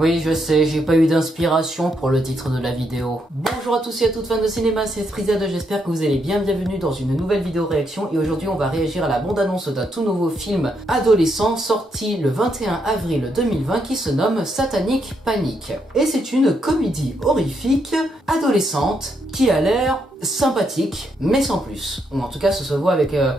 Oui, je sais, j'ai pas eu d'inspiration pour le titre de la vidéo. Bonjour à tous et à toutes fans de cinéma, c'est Frizad, j'espère que vous allez bien. Bienvenue dans une nouvelle vidéo réaction et aujourd'hui on va réagir à la bande-annonce d'un tout nouveau film adolescent sorti le 21 avril 2020 qui se nomme Satanic Panic. Et c'est une comédie horrifique adolescente qui a l'air sympathique, mais sans plus. Ou en tout cas, ça se voit avec euh,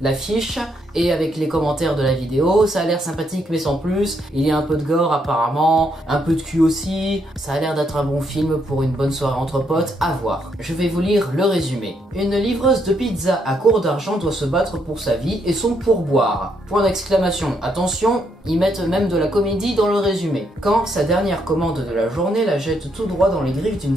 l'affiche et avec les commentaires de la vidéo. Ça a l'air sympathique, mais sans plus. Il y a un peu de gore apparemment, un peu de cul aussi. Ça a l'air d'être un bon film pour une bonne soirée entre potes. À voir. Je vais vous lire le résumé. Une livreuse de pizza à court d'argent doit se battre pour sa vie et son pourboire. Point d'exclamation. Attention, ils mettent même de la comédie dans le résumé. Quand sa dernière commande de la journée la jette tout droit dans les griffes d'une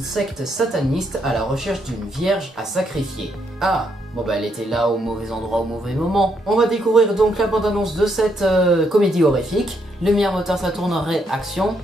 secte sataniste à la recherche d'une vierge à sacrifier. Ah, bon bah elle était là au mauvais endroit au mauvais moment. On va découvrir donc la bande-annonce de cette euh, comédie horrifique. Lumière moteur ça tournerait action.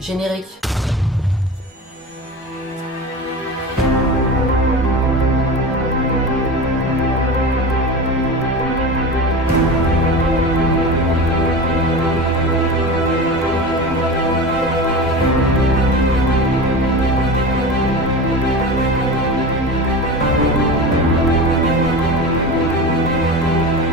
Générique.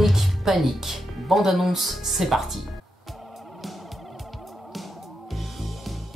Satanic Panic. Bande-annonce, c'est parti.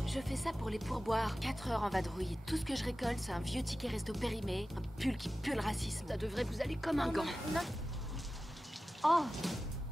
Je fais ça pour les pourboires. 4 heures en vadrouille. Tout ce que je récolte, c'est un vieux ticket resto périmé, un pull qui pue le racisme. Ça devrait vous aller comme un gant. Oh,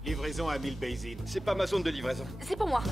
Livraison à 1000 Bayzid. C'est pas ma zone de livraison. c'est pour moi.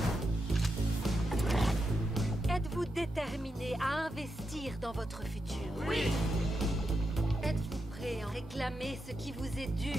Êtes-vous déterminé à investir dans votre futur? Oui Êtes-vous prêt à réclamer ce qui vous est dû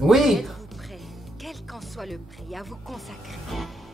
Oui Êtes-vous prêt, quel qu'en soit le prix, à vous consacrer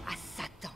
à Satan?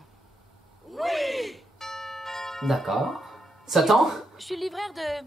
D'accord. Satan? Je suis le libraire de.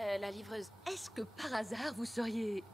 Euh, la livreuse. Est-ce que par hasard vous seriez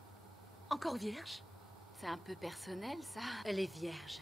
encore vierge? C'est un peu personnel, ça. Elle est vierge.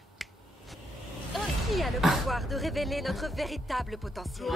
Qui a le pouvoir de révéler notre véritable potentiel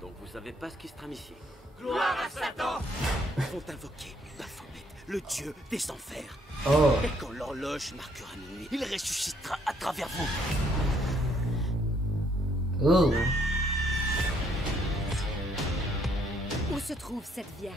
Donc vous savez pas ce qui se trame ici. Vont invoquer Baphomet, le dieu des enfers. Oh. Et quand l'horloge marquera minuit, il ressuscitera à travers vous. Oh. Où se trouve cette vierge?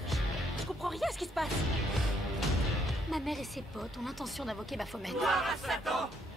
Je comprends rien à ce qui se passe. Ma mère et ses potes ont l'intention d'invoquer Baphomet.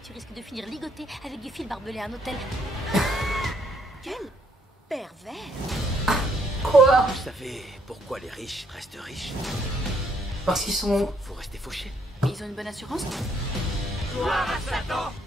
Tu risques de finir ligoté avec du fil barbelé à un hôtel. Quel pervers Quoi Vous savez pourquoi les riches restent riches Parce qu'ils sont... Faut rester fauché. Ils ont une bonne assurance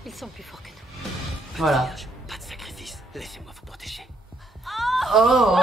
Ils sont plus forts que nous. Voilà. Vierge, pas de sacrifice. Laissez-moi vous protéger. Oh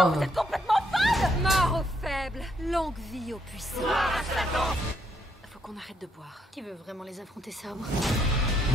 Mort aux faibles, longue vie aux puissants. Faut qu'on arrête de boire. Qui veut vraiment les affronter sabres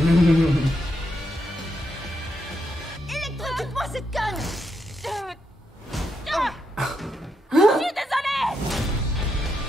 Électrocute-moi cette conne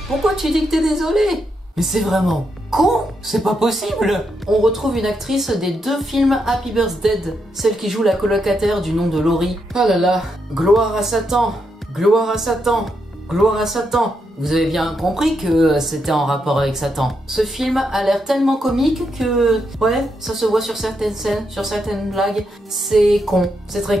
Pourquoi tu dis que t'es désolé Mais c'est vraiment con C'est pas possible! On retrouve une actrice des deux films Happy Birthday, celle qui joue la colocataire du nom de Laurie. Oh là là, gloire à Satan. Gloire à Satan. Gloire à Satan Vous avez bien compris que c'était en rapport avec Satan. Ce film a l'air tellement comique que... Ouais, ça se voit sur certaines scènes, sur certaines blagues. C'est con, c'est très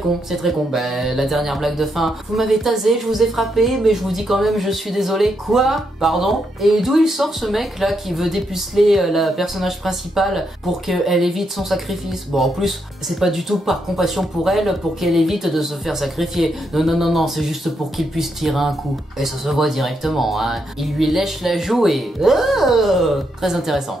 con, c'est très con. Ben, la dernière blague de fin. Vous m'avez tasé, je vous ai frappé, mais je vous dis quand même je suis désolé. Quoi? Pardon? Et d'où il sort ce mec là qui veut dépuceler euh, la personnage principale pour qu'elle évite son sacrifice? Bon, en plus, c'est pas du tout par compassion pour elle pour qu'elle évite de se faire sacrifier. Non, non, non, non, c'est juste pour qu'il puisse tirer un coup. Et ça se voit directement, hein. Il lui lèche la joue et... Oh Très intéressant.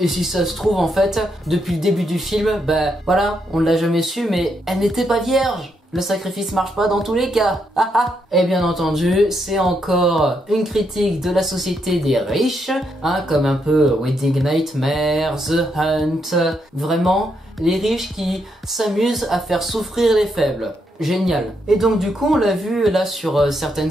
Et si ça se trouve, en fait, depuis le début du film, bah voilà, on l'a jamais su, mais elle n'était pas vierge le sacrifice marche pas dans tous les cas. Ah ah. Et bien entendu, c'est encore une critique de la société des riches, hein, comme un peu Wedding Nightmare, The Hunt. Vraiment, les riches qui s'amusent à faire souffrir les faibles. Génial. Et donc du coup, on l'a vu là sur euh, certaines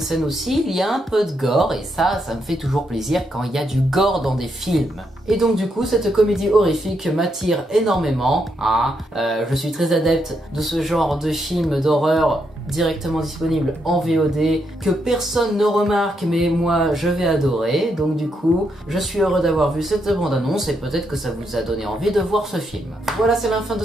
scènes aussi, il y a un peu de gore et ça, ça me fait toujours plaisir quand il y a du gore dans des films. Et donc du coup, cette comédie horrifique m'attire énormément. Hein. Euh, je suis très adepte de ce genre de film d'horreur directement disponible en VOD que personne ne remarque mais moi je vais adorer donc du coup je suis heureux d'avoir vu cette bande annonce et peut-être que ça vous a donné envie de voir ce film voilà c'est la fin de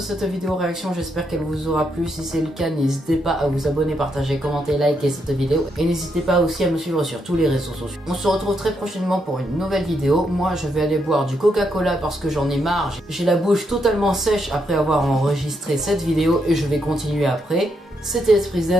cette vidéo réaction j'espère qu'elle vous aura plu si c'est le cas n'hésitez pas à vous abonner partager commenter liker cette vidéo et n'hésitez pas aussi à me suivre sur tous les réseaux sociaux. On se retrouve très prochainement pour une nouvelle vidéo. Moi je vais aller boire du coca cola parce que j'en ai marre. J'ai la bouche totalement sèche après avoir enregistré cette vidéo et je vais continuer après. C'était Esprit Z,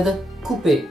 coupé.